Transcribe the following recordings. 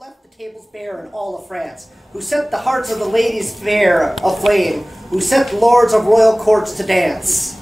left the tables bare in all of France, who set the hearts of the ladies fair aflame, who set the lords of royal courts to dance.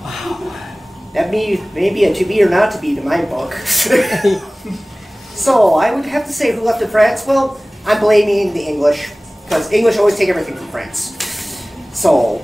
Wow. That may, may be a to be or not to be to my book. so, I would have to say who left in France? Well, I'm blaming the English, because English always take everything from France. So,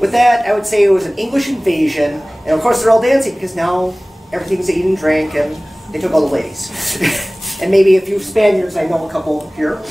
with that, I would say it was an English invasion, and of course they're all dancing because now everything's eaten and drank, and they took all the ladies. and maybe a few Spaniards, I know a couple here.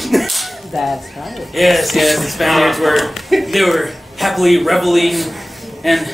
That's right. Yes, yes, the Spaniards were they were happily reveling and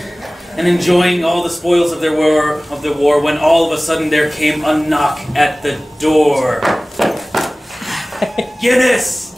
and enjoying all the spoils of their war of the war when all of a sudden there came a knock at the door. Guinness!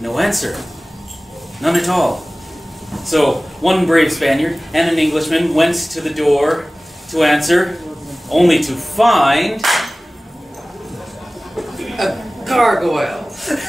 No answer. None at all. So one brave Spaniard and an Englishman went to the door to answer, only to find a gargoyle dressed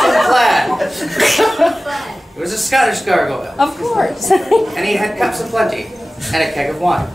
in plaid. It was a Scottish gargoyle. Of course. and he had cups of plenty and a keg of wine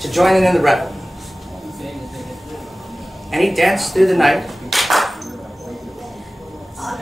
to join in in the revel. And he danced through the night. Uh,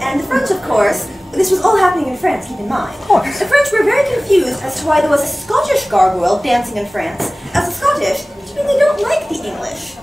and the French, of course, this was all happening in France, keep in mind. Of course. The French were very confused as to why there was a Scottish gargoyle dancing in France, as the Scottish typically don't like the English.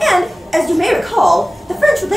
And, as you may recall, the French would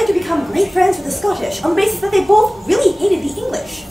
later friends with the Scottish on the basis that they both really hated the English.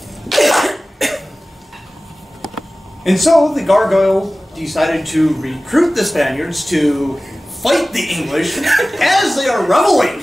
and so the gargoyle decided to recruit the Spaniards to fight the English as they are reveling.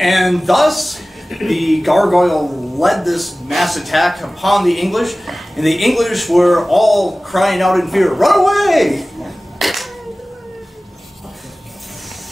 and thus, the gargoyle led this mass attack upon the English, and the English were all crying out in fear, Run away!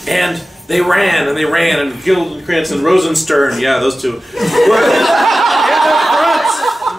And they ran and they ran, and Gildenkrantz and Rosenstern, yeah, those two, were in the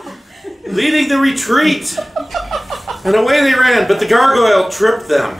front, leading the retreat. And away they ran, but the gargoyle tripped them.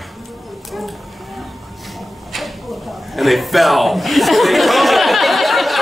And they fell.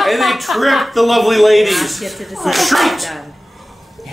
They and they tripped the lovely ladies who shrieked.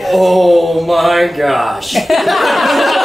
Oh my gosh.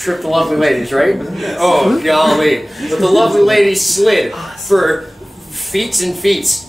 tripped the lovely ladies, right? Oh, golly. But the lovely ladies slid for feet and feet.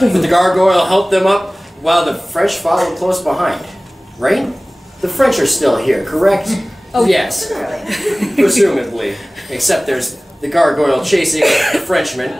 But the gargoyle helped them up while the French followed close behind. Right? The French are still here, correct? Oh, yes. Presumably. Except there's the gargoyle chasing the Frenchman.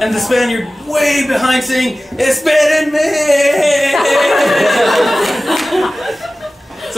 And the Spaniard way behind saying, Esperen me!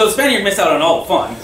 so the Spaniard missed out on all the fun.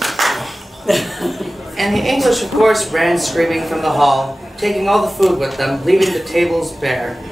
and the English, of course, ran screaming from the hall, taking all the food with them, leaving the tables bare.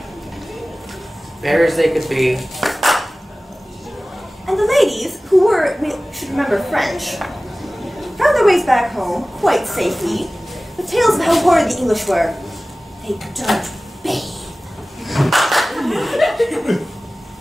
Bare as they could be. And the ladies, who were, we should remember, French, found their ways back home quite safely, with tales of how horrid the English were. They don't bathe.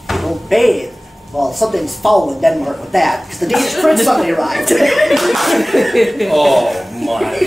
don't bathe? Well, something's foul in Denmark with that, because the Danish prince suddenly arrived. oh my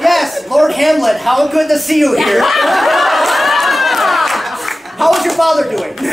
Yes, Lord Hamlet, how good to see you here. How is your father doing? Too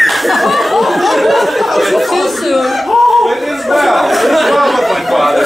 soon. It is well. It is well with my father.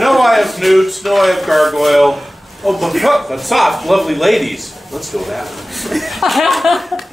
No, I have newts. No, I have gargoyle. Oh, but, but soft, lovely ladies. Let's go that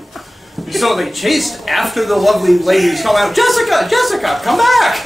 so they chased after the lovely ladies, calling out, Jessica, Jessica, come back!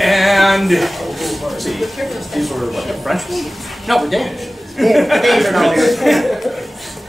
and, let's see, these were what, French? No, we're Danish. Danish are not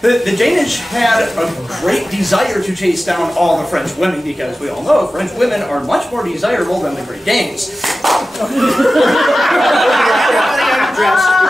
the, the Danish had a great desire to chase down all the French women because we all know French women are much more desirable than the Great Danes.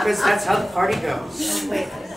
because that's how the party goes. Oh,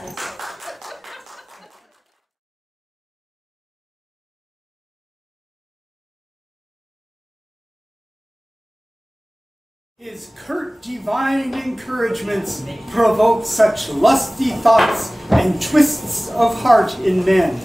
His curt divine encouragements provoke such lusty thoughts and twists of heart in men.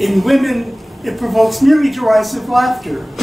In women, it provokes merely derisive laughter.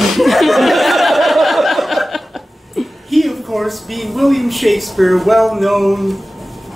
he, of course, being William Shakespeare, well-known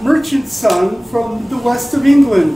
merchant son from the west of England.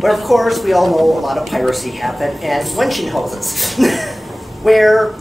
But of course, we all know a lot of piracy happened and wenching houses, where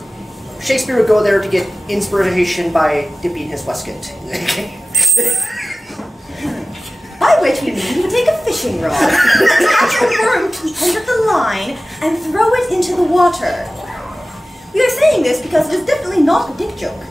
Shakespeare would go there to get inspiration by dipping his waistcoat. By which we mean he would take a fishing rod, attach a worm to the end of the line, and throw it into the water. We are saying this because it is definitely not a dick joke.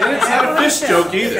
And it's not a fish joke either.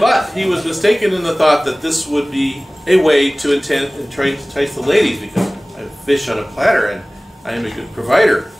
But he was mistaken in the thought that this would be a way to intend and try to entice the ladies because I have fish on a platter and I am a good provider.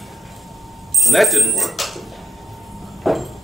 And that didn't work.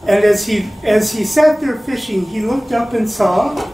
And as he as he sat there fishing, he looked up and saw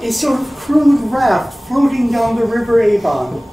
a sort of crude raft floating down the river Avon.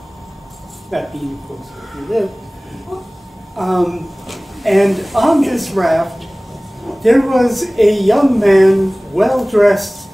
That being, course, where he lived. Um, and on this raft, there was a young man, well dressed,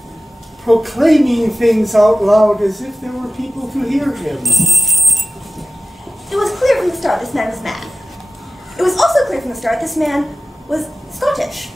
proclaiming things out loud as if there were people to hear him. It was clear from the start this man was mad. It was also clear from the start this man was Scottish,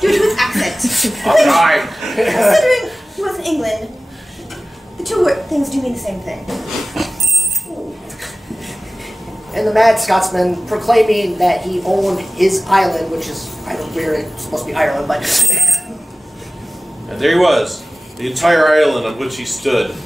due to his accent. Which, considering he was in England, the two word, things do mean the same thing. and the Mad Scotsman proclaiming that he owned his island, which is, I don't know where it's supposed to be Ireland, but And there he was, the entire island on which he stood.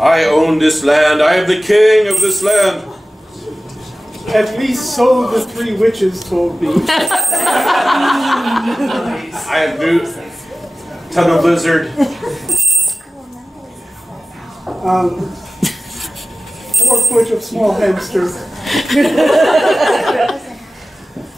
I own this land. I am the king of this land. At least so the three witches told me. I am Boot, Tunnel Blizzard. Um, four foot of small hamster.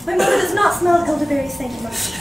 My mother does not smell elderberries, thank you much.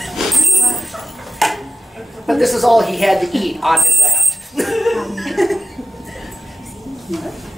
but this is all he had to eat on his raft.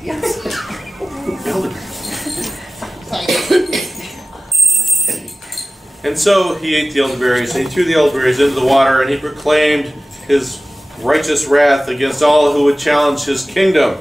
And so he ate the elderberries, and he threw the elderberries into the water, and he proclaimed his righteous wrath against all who would challenge his kingdom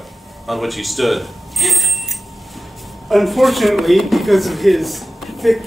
on which he stood. Unfortunately, because of his thick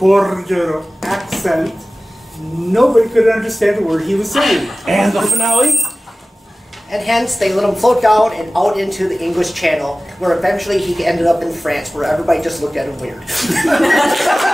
border accent, nobody could understand a word he was saying. And the finale? And hence, they let him float down and out into the English Channel, where eventually he ended up in France, where everybody just looked at him weird.